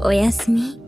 おやすみ。